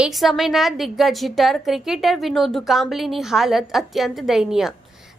એક સમયના દિગ્ગજ હિટર, ક્રિકેટર વિનોદ કાંબલીની હાલત અત્યંત દયનીય.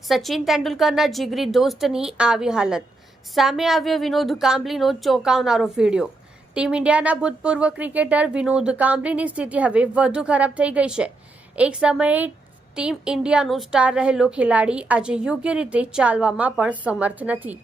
સચિન તેંડુલકરના જીગરી દોસ્તની આવી હાલત. સામે આવ્યો વિનોદ કાંબલીનો ચોંકાવનારો વીડિયો. ટીમ ઇન્ડિયાના ભૂતપૂર્વ ક્રિકેટર વિનોદ કાંબલીની સ્થિતિ હવે વધુ ખરાબ થઈ ગઈ છે. એક સમયે ટીમ ઇન્ડિયાનો સ્ટાર રહેલો ખેલાડી આજે યોગ્ય રીતે ચાલવામાં પણ સમર્થ નથી.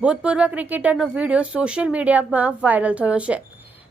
ભૂતપૂર્વ ક્રિકેટરનો વીડિયો સોશિયલ મીડિયામાં વાયરલ થયો છે.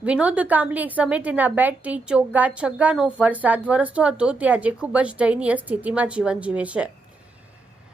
વિનોદ કાંબલી સમયે તેના બેટથી ચોગ્ગા, છગ્ગાનો વરસાદ વરસતો હતો. તે આજે ખૂબ જ દયનીય સ્થિતિમાં જીવન જીવે છે.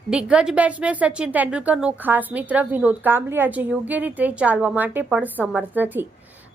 દિગ્ગજ બેટ્સમેન સચિન તેંડુલકરનો ખાસ મિત્ર વિનોદ કાંબલી આજે યોગ્ય રીતે ચાલવા માટે પણ સમર્થ નથી.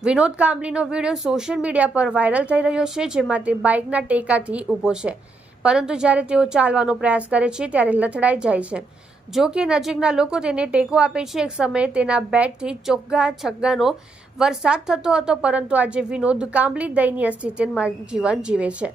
વિનોદ કાંબલીનો વીડિયો સોશિયલ મીડિયા પર વાયરલ થઈ રહ્યો છે, જેમાં તે બાઇકના ટેકાથી ઊભો છે. પરંતુ જ્યારે તેઓ ચાલવાનો પ્રયાસ કરે છે, ત્યારે લથડાઈ જાય છે. જો કે નજીકના લોકો તેને ટેકો આપે છે, એક સમયે તેના બેટથી ચોગ્ગા છગ્ગાનો વરસાદ થતો હતો, પરંતુ આજે વિનોદ કાંબલી દયનીય સ્થિતિમાં જીવન જીવે છે.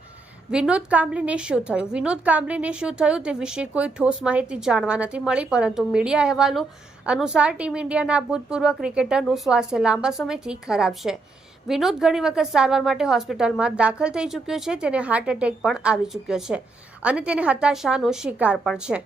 વિનોદ કાંબલીને શું થયું? વિનોદ કાંબલીને શું થયું તે વિશે કોઈ ઠોસ માહિતી જાણવા નથી મળી, પરંતુ મીડિયા અહેવાલો અનુસાર ટીમ ઇન્ડિયાના ભૂતપૂર્વ ક્રિકેટરનું સ્વાસ્થ્ય લાંબા સમયથી ખરાબ છે. વિનોદ ઘણી વખત સારવાર માટે હોસ્પિટલમાં દાખલ થઈ ચૂક્યો છે, તેને હાર્ટ એટેક પણ આવી ચૂક્યો છે અને તેને હતાશાનો શિકાર પણ છે.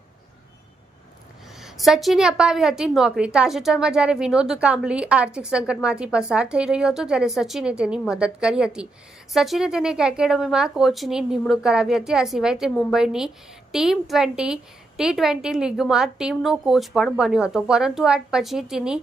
સચિને અપાવી હતી નોકરી. તાજેતરમાં જ્યારે વિનોદ કાંબલી આર્થિક સંકટમાંથી પસાર થઈ રહ્યો હતો, ત્યારે સચિને તેની મદદ કરી હતી. સચિને તેને એક એકેડમીમાં કોચની નિમણૂક કરાવી હતી. આ સિવાય તે મુંબઈની ટીમ ટ્વેન્ટી, ટી ટ્વેન્ટી લીગમાં ટીમનો કોચ પણ બન્યો હતો. પરંતુ આ પછી તેની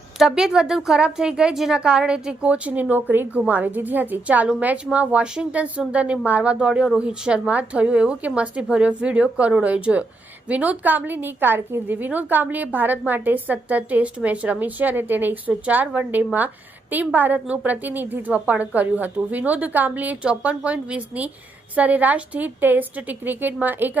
તબિયત વધુ ખરાબ થઈ ગઈ, જેના કારણે તે કોચની નોકરી ગુમાવી દીધી હતી. ચાલુ મેચમાં વોશિંગ્ટન સુંદરને મારવા દોડ્યો રોહિત શર્મા. થયું એવું કે મસ્તીભર્યો વીડિયો કરોડોએ જોયો. વિનોદ કાંબલીની કારકિર્દી. વિનોદ કાંબલીએ ભારત માટે સત્તર ટેસ્ટ મેચ રમી છે અને તેણે એકસો ચાર વન ડેમાં ટીમ ભારતનું પ્રતિનિધિત્વ પણ કર્યું હતું. વિનોદ કાંબલીએ ચોપન પોઈન્ટ વીસની સરેરાશથી ટેસ્ટ ક્રિકેટમાં એક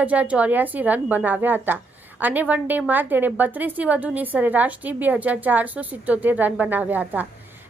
હજાર ચોર્યાસી રન બનાવ્યા હતા. અને વન ડેમાં તેણે બત્રીસથી વધુની સરેરાશથી બે હજાર ચારસો સિત્તોતેર રન બનાવ્યા હતા.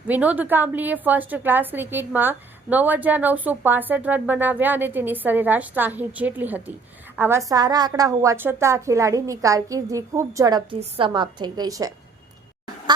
વિનોદ કાંબલીએ ફર્સ્ટ ક્લાસ ક્રિકેટમાં નવ હજાર નવસો પાસઠ રન બનાવ્યા અને તેની સરેરાશ સાહીઠ જેટલી હતી. આવા સારા આંકડા હોવા છતાં આ ખેલાડીની કારકિર્દી ખૂબ ઝડપથી સમાપ્ત થઈ ગઈ છે.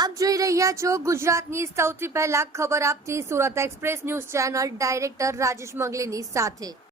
આપ જોઈ રહ્યા છો ગુજરાતની સૌથી પહેલા ખબર આપતી Surat express news channel director Rajesh મંગલીની સાથે.